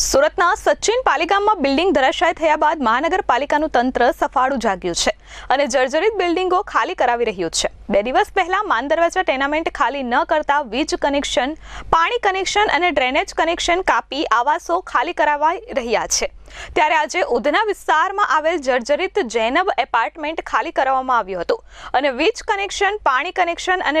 સુરતના સચિન પાલિકામાં બિલ્ડિંગ ધરાશાય થયા બાદ મહાનગરપાલિકાનું તંત્ર સફાળું જાગ્યું છે અને જર્જરિત બિલ્ડિંગો ખાલી કરાવી રહ્યું છે. બે દિવસ પહેલા માન દરવાજા ટેનામેન્ટ ખાલી ન કરતા વીજ કનેક્શન, પાણી કનેક્શન અને ડ્રેનેજ કનેક્શન કાપી આવાસો ખાલી કરાવાઈ રહ્યા છે. ત્યારે આજે ઉધના વિસ્તારમાં આવેલ જર્જરિત જૈનબ એપાર્ટમેન્ટ ખાલી કરવામાં આવ્યું હતું અને વીજ કનેક્શન, પાણી કનેક્શન અને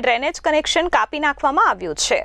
ડ્રેનેજ કનેક્શન કાપી નાખવામાં આવ્યું છે.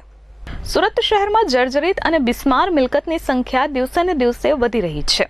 સુરત શહેરમાં જર્જરિત અને બિસ્માર મિલકતની સંખ્યા દિવસે ને દિવસે વધી રહી છે.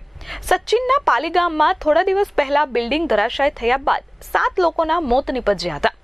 સચિનના પાલીગામમાં થોડા દિવસ પહેલા બિલ્ડિંગ ધરાશાય થયા બાદ સાત લોકોના મોત નિપજ્યા હતા.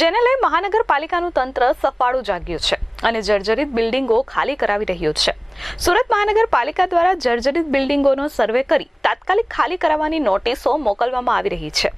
જેને લઈ મહાનગરપાલિકાનું તંત્ર સફાળું જાગ્યું છે અને જર્જરિત બિલ્ડિંગો ખાલી કરાવી રહ્યું છે. સુરત મહાનગરપાલિકા દ્વારા જર્જરિત બિલ્ડિંગોનો સર્વે કરી તાત્કાલિક ખાલી કરાવવાની નોટિસો મોકલવામાં આવી રહી છે.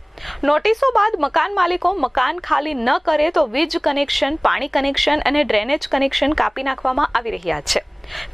નોટિસો બાદ મકાન માલિકો મકાન ખાલી ન કરે તો વીજ કનેક્શન, પાણી કનેક્શન અને ડ્રેનેજ કનેક્શન કાપી નાખવામાં આવી રહ્યા છે.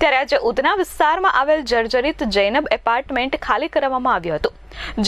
ત્યારે આજે ઉધના વિસ્તારમાં આવેલ જર્જરિત જૈનબ એપાર્ટમેન્ટ ખાલી કરાવવામાં આવ્યું હતું.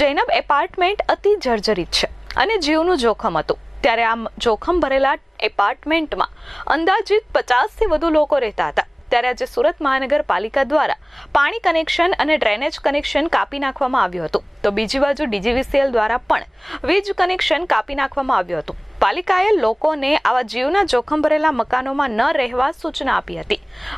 જૈનબ એપાર્ટમેન્ટ અતિ જર્જરિત છે અને જીવનું જોખમ હતું. ત્યારે આ જોખમ ભરેલા એપાર્ટમેન્ટમાં અંદાજિત પચાસથી વધુ લોકો રહેતા હતા. ત્યારે આજે સુરત મહાનગરપાલિકા દ્વારા પાણી કનેક્શન અને ડ્રેનેજ કનેક્શન કાપી નાખવામાં આવ્યું હતું. તો બીજી બાજુ ડીજીવીસીએલ દ્વારા પણ વીજ કનેક્શન કાપી નાખવામાં આવ્યું હતું. પાલિકાએ લોકોને આવા જીવના જોખમ ભરેલા મકાનોમાં ન રહેવા સૂચના આપી હતી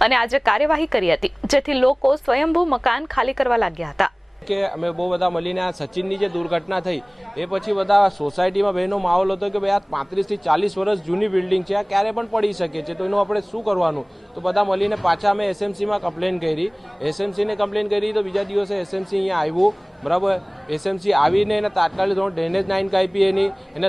અને આજે કાર્યવાહી કરી હતી, જેથી લોકો સ્વયંભૂ મકાન ખાલી કરવા લાગ્યા હતા. કે અમે બહુ બધા મળીને આ સચિનની જે દુર્ઘટના થઈ, એ પછી બધા સોસાયટીમાં બહેનો માહોલ હતો કે ભાઈ આ પાંત્રીસથી ચાલીસ વર્ષ જૂની બિલ્ડિંગ છે, આ ક્યારે પણ પડી શકે છે, તો એનું આપણે શું કરવાનું? તો બધા મળીને પાછા અમે એસએમસીમાં કમ્પ્લેન કરી. એસએમસીને કમ્પ્લેન કરી તો બીજા દિવસે એસએમસી અહીંયા આવ્યું. બરાબર? એસએમસી આવીને એને તાત્કાલિક ધોરણ ડ્રેનેજ લાઇન કાપી એની, એને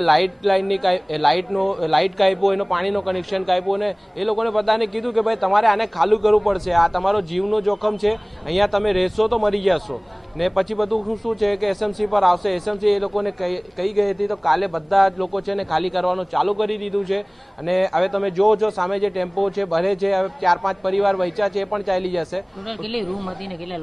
લાઇટ લાઇનની લાઇટનો લાઇટ કાપ્યો, એનો પાણીનો કનેક્શન કાપ્યું અને એ લોકોને બધાને કીધું કે ભાઈ તમારે આને ખાલું કરવું પડશે. આ તમારો જીવનો જોખમ છે. અહીંયા તમે રહેશો તો મરી જશો. ને પછી બધું શું શું છે કે એસએમસી પર આવશે. એસએમસી એ લોકોને કહી કહી ગઈ હતી તો કાલે બધા જ લોકો છે ને ખાલી કરવાનું ચાલુ કરી દીધું છે. અને હવે તમે જોવો છો સામે જે ટેમ્પો છે ભરે છે હવે ચાર પાંચ પરિવાર વહેંચ્યા છે એ પણ ચાલી જશે. કેટલી રૂમ હતી ને કેટલા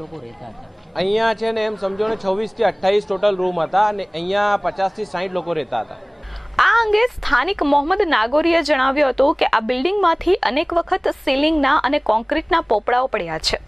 લોકો રહેતા હતા? અહીંયા છે ને એમ સમજો ને છવ્વીસથી અઠ્ઠાવીસ ટોટલ રૂમ હતા અને અહીંયા પચાસથી સાઠ લોકો રહેતા હતા. આ અંગે સ્થાનિક મોહમ્મદ નાગોરીએ જણાવ્યું હતું કે આ બિલ્ડિંગમાંથી અનેક વખત સીલિંગના અને કોન્ક્રીટના પોપડાઓ પડ્યા છે.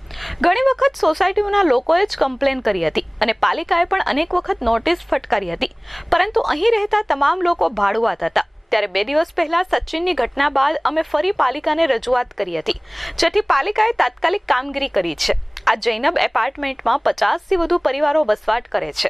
ઘણી વખત સોસાયટીઓના લોકોએ જ કમ્પ્લેન કરી હતી અને પાલિકાએ પણ અનેક વખત નોટિસ ફટકારી હતી. પરંતુ અહીં રહેતા તમામ લોકો ભાડુઆત હતા. ત્યારે બે દિવસ પહેલા સચિનની ઘટના બાદ અમે ફરી પાલિકાને રજૂઆત કરી હતી. જેથી પાલિકાએ તાત્કાલિક કામગીરી કરી છે. આ જૈનબ એપાર્ટમેન્ટમાં પચાસથી વધુ પરિવારો વસવાટ કરે છે.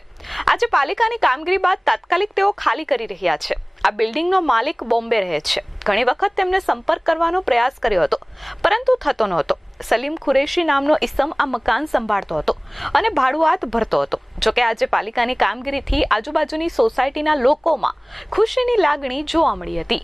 આજે પાલિકાની કામગીરી બાદ તાત્કાલિક તેઓ ખાલી કરી રહ્યા છે. આ બિલ્ડિંગનો માલિક બોમ્બે રહે છે. ઘણી વખત તેમને સંપર્ક કરવાનો પ્રયાસ કર્યો હતો, પરંતુ થતો નહોતો. સલીમ ખુરેશી નામનો ઇસમ આ મકાન સંભાળતો હતો અને ભાડુઆત ભરતો હતો. જોકે આજે પાલિકાની કામગીરીથી આજુબાજુની સોસાયટીના લોકોમાં ખુશીની લાગણી જોવા મળી હતી.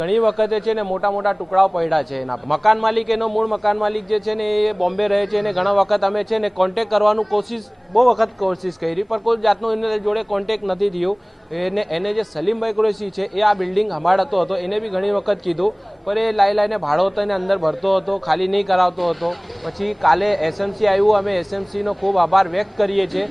ઘણી વખતે છે ને મોટા મોટા ટુકડાઓ પડ્યા છે એના મકાન માલિક, એનો મૂળ મકાન માલિક જે છે ને એ બોમ્બે રહે છે અને ઘણા વખત અમે છે ને કોન્ટેક કરવાનું કોશિશ, બહુ વખત કોશિશ કરી, પણ કોઈ જાતનું એને જોડે કોન્ટેક નથી થયું. એને એને જે સલીમભાઈ કુરેશી છે, એ આ બિલ્ડિંગ સંભાળતો હતો, એને બી ઘણી વખત કીધું, પણ એ લાઈ લાઈને ભાડો હતો એને અંદર ભરતો હતો, ખાલી નહીં કરાવતો હતો. પછી કાલે એસએમસી આવ્યું, અમે એસએમસીનો ખૂબ આભાર વ્યક્ત કરીએ છીએ.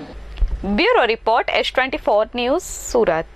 Bureau report S twenty four news Surat.